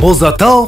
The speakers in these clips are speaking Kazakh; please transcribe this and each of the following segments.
боз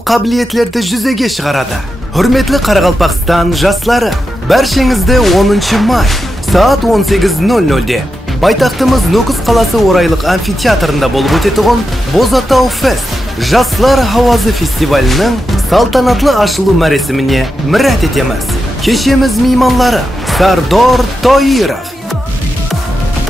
кабилеттерди жүзеге шығарады. урметтүү каракалпакстан жаслары. баршаңызды 10 май саат 18:00де Байтақтымыз нокус қаласы орайлық амфитеатрында болуп өтө Бозатау фест Жаслар авазы фестивалінің салтанатлы ашылуу марасимине мирет етеміз. Кешеміз мейманлары сардор тоиров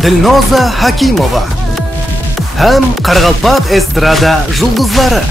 дилноза хакимова һәм Қарғалпақ эстрада жұлдызлары